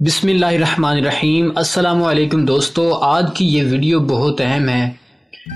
بسم اللہ الرحمن الرحیم۔ السلام علیکم دوستو، آج کی یہ ویڈیو بہت اہم ہے۔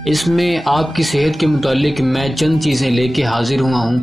اس میں آپ کی صحت کے متعلق میں چند چیزیں لے کے حاضر ہوا ہوں۔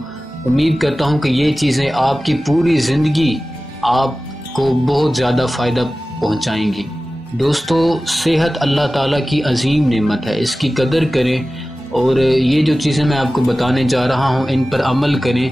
امید کرتا ہوں کہ یہ چیزیں آپ کی پوری زندگی آپ کو بہت زیادہ فائدہ پہنچائیں گی۔ دوستو، صحت اللہ تعالیٰ کی عظیم نعمت ہے۔ اس کی قدر کریں اور یہ جو چیزیں میں آپ کو بتانے جا رہا ہوں، ان پر عمل کریں۔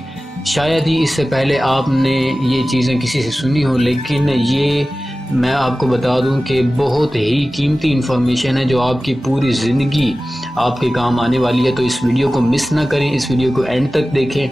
شاید ہی اس سے پہلے آپ نے یہ چیزیں کسی سے سنی ہو لیکن یہ میں آپ کو بتا دوں کہ بہت ہی قیمتی انفارمیشن ہے جو آپ کی پوری زندگی آپ کے کام آنے والی ہے۔ تو اس ویڈیو کو مس نہ کریں، اس ویڈیو کو اینڈ تک دیکھیں۔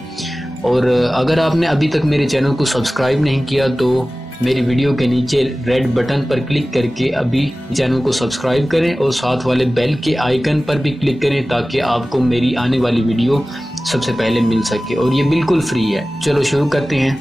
اور اگر آپ نے ابھی تک میرے چینل کو سبسکرائب نہیں کیا تو میری ویڈیو کے نیچے ریڈ بٹن پر کلک کر کے ابھی چینل کو سبسکرائب کریں اور ساتھ والے بیل کے آئیکن پر بھی کلک کریں تاکہ آپ کو میری آنے والی ویڈیو سب سے پہلے مل سکے اور یہ بالکل فری ہے۔ چلو شروع کرتے ہیں۔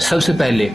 سب سے پہلے،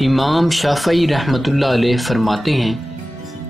امام شافعی رحمت اللہ علیہ فرماتے ہیں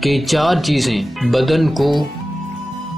کہ چار چیزیں بدن کو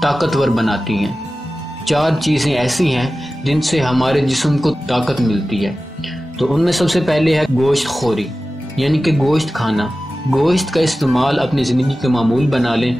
طاقتور بناتی ہیں۔ چار چیزیں ایسی ہیں جن سے ہمارے جسم کو طاقت ملتی ہے۔ تو ان میں سب سے پہلے ہے گوشت خوری یعنی کہ گوشت کھانا۔ گوشت کا استعمال اپنی زندگی کا معمول بنا لیں۔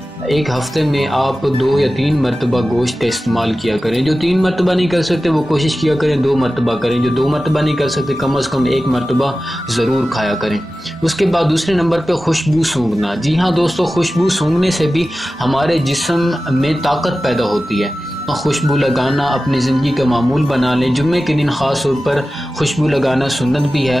ایک ہفتے میں آپ دو یا تین مرتبہ گوشت کا استعمال کیا کریں۔ جو تین مرتبہ نہیں کر سکتے، وہ کوشش کیا کریں، دو مرتبہ کریں۔ جو دو مرتبہ نہیں کر سکتے، کم از کم ایک مرتبہ ضرور کھایا کریں۔ اس کے بعد دوسرے نمبر پہ خوشبو سونگنا۔ جی ہاں دوستو، خوشبو سونگنے سے بھی ہمارے جسم میں طاقت پیدا ہوتی ہے۔ خوشبو لگانا اپنی زندگی کا معمول بنا لیں۔ جمعے کے دن خاص طور پر خوشبو لگانا سنت بھی ہے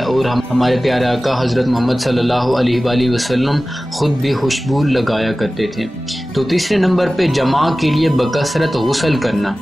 اور ہم ہمارے پیارے آقا حضرت محمد صلی اللہ علیہ وآلہ وسلم خود بھی خوشبو لگایا کرتے تھے۔ تو تیسرے نمبر پہ جمع کے لیے بکثرت غسل کرنا۔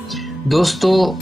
دوستو،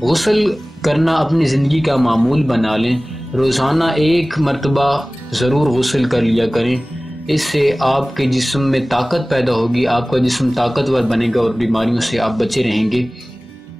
غسل کرنا اپنی زندگی کا معمول بنا لیں۔ روزانہ ایک مرتبہ ضرور غسل کر لیا کریں۔ اس سے آپ کے جسم میں طاقت پیدا ہوگی، آپ کا جسم طاقتور بنے گا اور بیماریوں سے آپ بچے رہیں گے۔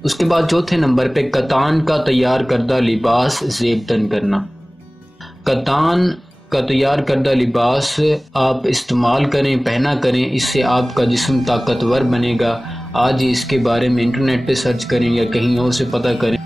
اس کے بعد چوتھے نمبر پہ کتان کا تیار کردہ لباس زیب تن کرنا۔ کتان کا تیار کردہ لباس آپ استعمال کریں، پہنا کریں، اس سے آپ کا جسم طاقتور بنے گا۔ آج اس کے بارے میں انٹرنیٹ پہ سرچ کریں یا کہیں اور سے پتہ کریں۔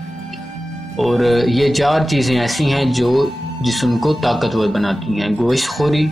اور یہ چار چیزیں ایسی ہیں جو جسم کو طاقتور بناتی ہیں۔ گوشت خوری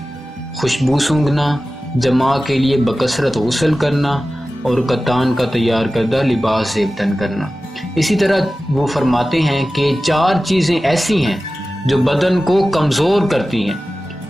خوشبو سونگنا جمع کے لیے بکثرت غسل کرنا اور کتان کا تیار کردہ لباس زیبتن کرنا۔ اسی طرح وہ فرماتے ہیں کہ چار چیزیں ایسی ہیں جو بدن کو کمزور کرتی ہیں۔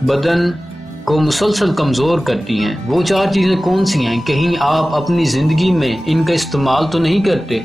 بدن کو مسلسل کمزور کرتی ہیں۔ وہ چار چیزیں کون سی ہیں؟ کہیں آپ اپنی زندگی میں ان کا استعمال تو نہیں کرتے؟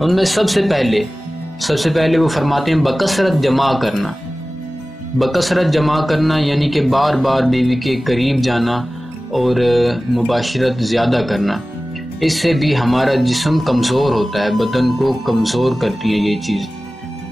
ان میں سب سے پہلے، سب سے پہلے وہ فرماتے ہیں بکثرت جمع کرنا۔ بکثرت جمع کرنا یعنی کہ بار بار بیوی کے قریب جانا اور مباشرت زیادہ کرنا۔ اس سے بھی ہمارا جسم کمزور ہوتا ہے، بدن کو کمزور کرتی ہے یہ چیز۔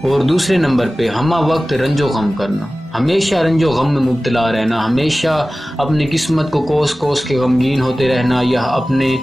اور دوسرے نمبر پہ، ہمہ وقت رنج و غم کرنا۔ ہمیشہ رنج و غم میں مبتلا رہنا، ہمیشہ اپنی قسمت کو کوس کوس کے غمگین ہوتے رہنا یا اپنے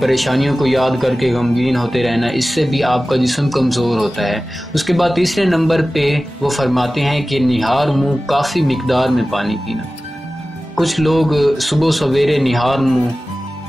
پریشانیوں کو یاد کر کے غمگین ہوتے رہنا، اس سے بھی آپ کا جسم کمزور ہوتا ہے۔ اس کے بعد تیسرے نمبر پہ وہ فرماتے ہیں کہ نہار منہ کافی مقدار میں پانی پینا۔ کچھ لوگ صبح سویرے نہار منہ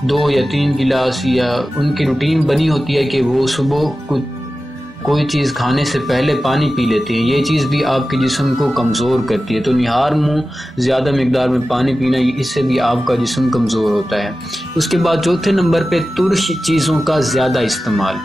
دو یا تین گلاس یا ان کی روٹین بنی ہوتی ہے کہ وہ صبح کچھ کوئی چیز کھانے سے پہلے پانی پی لیتے ہیں۔ یہ چیز بھی آپ کے جسم کو کمزور کرتی ہے۔ تو نہار، منہ، زیادہ مقدار میں پانی پینا اس سے بھی آپ کا جسم کمزور ہوتا ہے۔ اس کے بعد چوتھے نمبر پہ ترش چیزوں کا زیادہ استعمال۔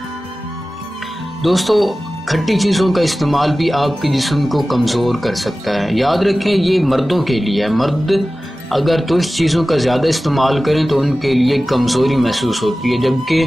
دوستو، کھٹی چیزوں کا استعمال بھی آپ کے جسم کو کمزور کر سکتا ہے۔ یاد رکھیں، یہ مردوں کے لیے ہے۔ مرد اگر ترش چیزوں کا زیادہ استعمال کریں تو ان کے لیے کمزوری محسوس ہوتی ہے۔ جبکہ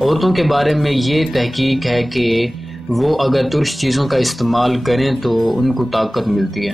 عورتوں کے بارے میں یہ تحقیق ہے کہ وہ اگر ترش چیزوں کا استعمال کریں تو ان کو طاقت ملتی ہے۔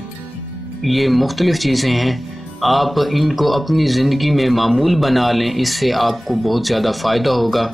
یہ مختلف چیزیں ہیں۔ آپ ان کو اپنی زندگی میں معمول بنا لیں، اس سے آپ کو بہت زیادہ فائدہ ہوگا۔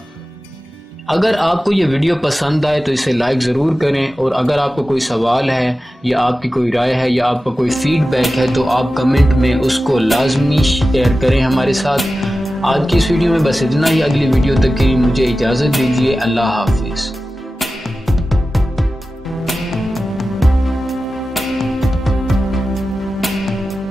اگر آپ کو یہ ویڈیو پسند آئے تو اسے لائک ضرور کریں۔ اور اگر آپ کو کوئی سوال ہے، یا آپ کی کوئی رائے ہے، یا آپ کا کوئی فیڈ بیک ہے، تو آپ کمنٹ میں اس کو لازمی شیئر کریں ہمارے ساتھ۔ آج کی اس ویڈیو میں بس اتنا ہی۔ اگلی ویڈیو تک کی مجھے اجازت دیجیے۔ اللہ حافظ۔